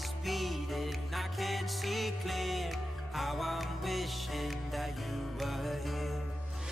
is beating, I can't see clear How I'm wishing that you were here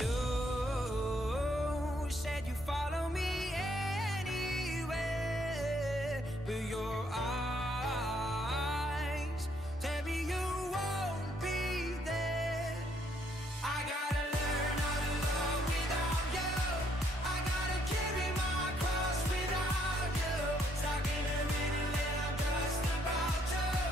You said you follow me anywhere But you're.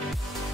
Bye.